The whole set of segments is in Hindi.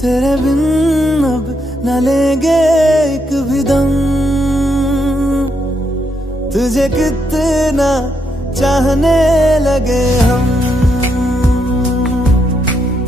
तेरे बिन अब न लेंगे एक भी दम। तुझे कितना चाहने लगे हम।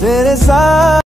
तेरे साथ